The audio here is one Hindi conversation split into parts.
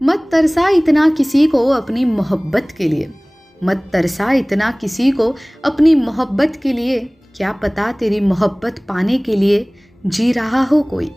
मत तरसा इतना किसी को अपनी मोहब्बत के लिए। मत तरसा इतना किसी को अपनी मोहब्बत के लिए। क्या पता तेरी मोहब्बत पाने के लिए जी रहा हो कोई।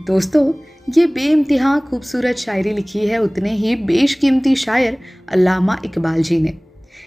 दोस्तों, ये बेइम्तिहा खूबसूरत शायरी लिखी है, उतने ही बेशकीमती शायर अल्लामा इकबाल जी ने।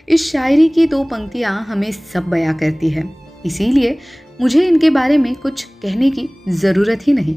इस शायरी की दो पंक्तियाँ हमें सब बयां करती है, इसीलिए मुझे इनके बारे में कुछ कहने की ज़रूरत ही नहीं।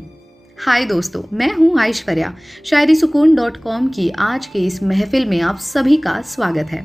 हाय दोस्तों, मैं हूँ ऐश्वर्या। शायरी सुकून डॉट कॉम की आज के इस महफिल में आप सभी का स्वागत है।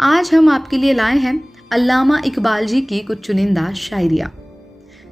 आज हम आपके लिए लाए हैं अल्लामा इकबाल जी की कुछ चुनिंदा शायरिया।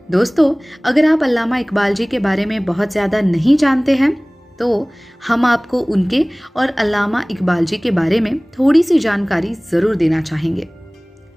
दोस्तों, अगर आप अल्लामा इकबाल जी के बारे में बहुत ज़्यादा नहीं जानते हैं तो हम आपको उनके और अल्लामा इकबाल जी के बारे में थोड़ी सी जानकारी ज़रूर देना चाहेंगे।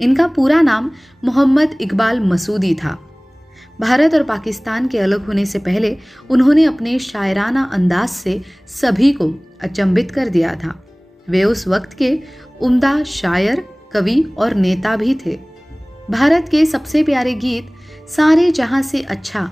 इनका पूरा नाम मोहम्मद इकबाल मसूदी था। भारत और पाकिस्तान के अलग होने से पहले उन्होंने अपने शायराना अंदाज से सभी को अचंभित कर दिया था। वे उस वक्त के उम्दा शायर, कवि और नेता भी थे। भारत के सबसे प्यारे गीत सारे जहाँ से अच्छा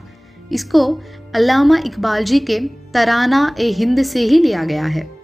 इसको अल्लामा इकबाल जी के तराना ए हिंद से ही लिया गया है।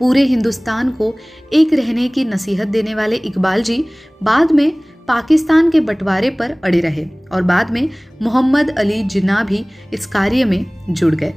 पूरे हिंदुस्तान को एक रहने की नसीहत देने वाले इकबाल जी बाद में पाकिस्तान के बंटवारे पर अड़े रहे और बाद में मोहम्मद अली जिन्ना भी इस कार्य में जुड़ गए।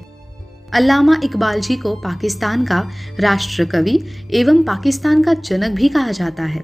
अल्लामा इकबाल जी को पाकिस्तान का राष्ट्र कवि एवं पाकिस्तान का जनक भी कहा जाता है।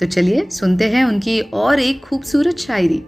तो चलिए सुनते हैं उनकी और एक खूबसूरत शायरी।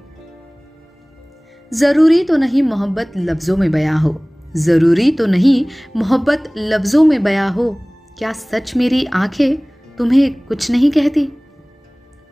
ज़रूरी तो नहीं मोहब्बत लफ्ज़ों में बयां हो, ज़रूरी तो नहीं मोहब्बत लफ्ज़ों में बयां हो। क्या सच मेरी आँखें तुम्हें कुछ नहीं कहती?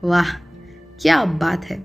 वाह, क्या बात है।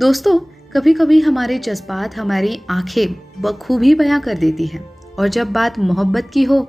दोस्तों कभी कभी हमारे जज्बात हमारी आँखें बखूबी बयां कर देती हैं और जब बात मोहब्बत की हो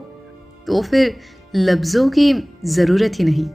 तो फिर लफ्ज़ों की ज़रूरत ही नहीं।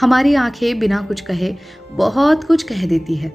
हमारी आँखें बिना कुछ कहे, बहुत कुछ कह देती है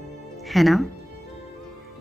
है ना?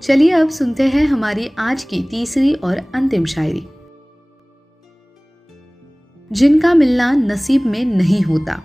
चलिए अब सुनते हैं हमारी आज की तीसरी और अंतिम शायरी। जिनका मिलना नसीब में नहीं होता।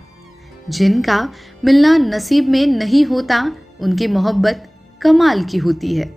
जिनका मिलना नसीब में नहीं होता, उनकी मोहब्बत कमाल की होती है।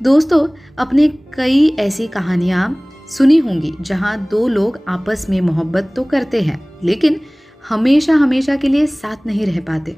दोस्तों, अपने कई ऐसी कहानियाँ सुनी होंगी, जहाँ दो लोग आपस में मोहब्बत तो करते हैं, लेकिन हमेशा हमेशा के लिए साथ नहीं रह पाते।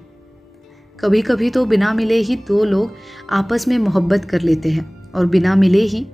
कभी कभी तो बिना मिले ही दो लोग आपस में मोहब्बत कर लेते हैं, और बिना मिले ही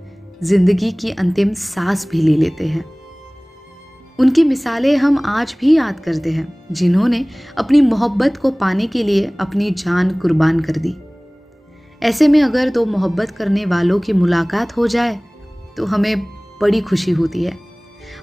ज़िंदगी की अंतिम सांस भी ले लेते हैं। उनकी मिसालें हम आज भी याद करते हैं, जिन्होंने अपनी मोहब्बत को पाने के लिए अपनी जान कुर्बान कर दी। ऐसे में अगर दो मोहब्बत करने वालों की मुलाकात हो जाए तो हमें बड़ी खुशी होती है।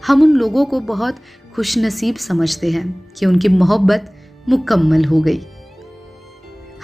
हम उन लोगों को बहुत खुश नसीब समझते हैं कि उनकी मोहब्बत मुकम्मल हो गई।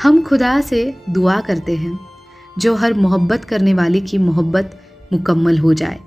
हम खुदा से दुआ करते हैं, जो हर मोहब्बत करने वाले की मोहब्बत मुकम्मल हो जाए।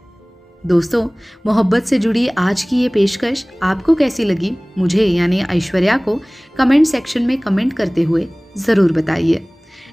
दोस्तों, मोहब्बत से जुड़ी आज की ये पेशकश आपको कैसी लगी? मुझे, यानी ऐश्वर्या को कमेंट सेक्शन में कमेंट करते हुए ज़रूर बताइए।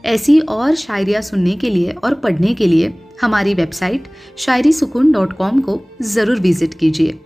ऐसी और शायरियाँ सुनने के लिए और पढ़ने के लिए हमारी वेबसाइट शायरी सुकून डॉट कॉम को ज़रूर विज़िट कीजिए।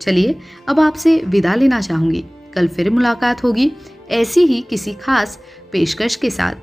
चलिए, अब आपसे विदा लेना चाहूँगी। कल फिर मुलाकात होगी ऐसी ही किसी खास पेशकश के साथ।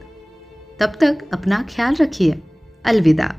तब तक अपना ख्याल रखिए। अलविदा।